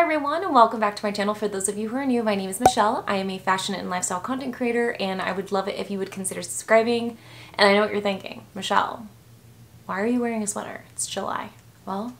Hi everyone and welcome back to my channel. For those of you who are new, my name is Michelle. I am a fashion and lifestyle content creator and I would love it if you would consider subscribing. And I know what you're thinking. Michelle, why are you wearing a sweater? It's July. Well,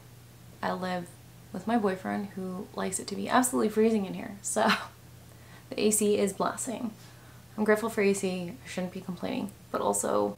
I live with my boyfriend who likes it to be absolutely freezing in here. So the AC is blasting. I'm grateful for AC. I shouldn't be complaining. But also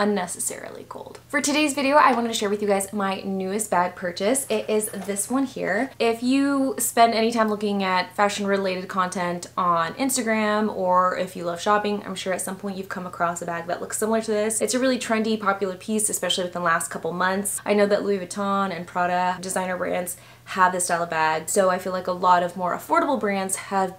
unnecessarily cold. For today's video, I wanted to share with you guys my newest bag purchase. It is this one here. If you spend any time looking at fashion related content on Instagram or if you love shopping, I'm sure at some point you've come across a bag that looks similar to this. It's a really trendy, popular piece, especially within the last couple months. I know that Louis Vuitton and Prada designer brands have this style of bag. So I feel like a lot of more affordable brands have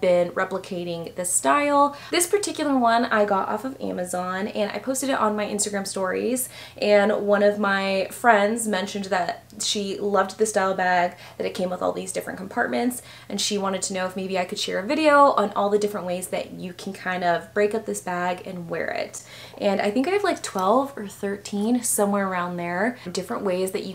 been replicating this style. This particular one I got off of Amazon and I posted it on my Instagram stories and one of my friends mentioned that she loved the style bag, that it came with all these different compartments and she wanted to know if maybe I could share a video on all the different ways that you can kind of break up this bag and wear it. And I think I have like 12 or 13, somewhere around there, different ways that you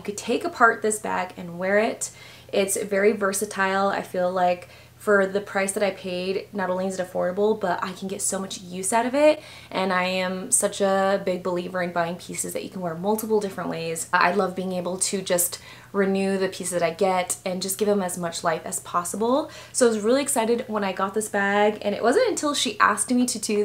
could take apart this bag and wear it it's very versatile. I feel like for the price that I paid, not only is it affordable, but I can get so much use out of it. And I am such a big believer in buying pieces that you can wear multiple different ways. I love being able to just renew the pieces that I get and just give them as much life as possible. So I was really excited when I got this bag and it wasn't until she asked me to do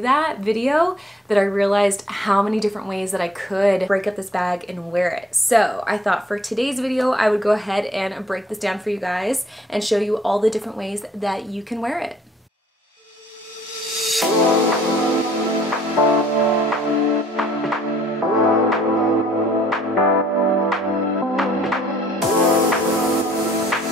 that video that I realized how many different ways that I could break up this bag and wear it. So I thought for today's video I would go ahead and break this down for you guys and show you all the different ways that you can wear it.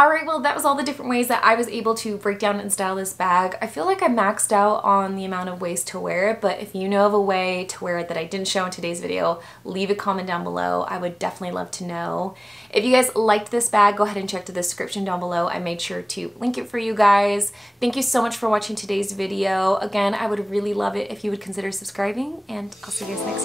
Alright, well that was all the different ways that I was able to break down and style this bag. I feel like I maxed out on the amount of ways to wear it, but if you know of a way to wear it that I didn't show in today's video, leave a comment down below. I would definitely love to know. If you guys liked this bag, go ahead and check the description down below. I made sure to link it for you guys. Thank you so much for watching today's video. Again, I would really love it if you would consider subscribing, and I'll see you guys next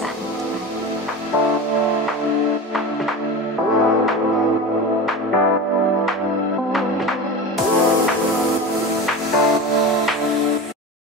time.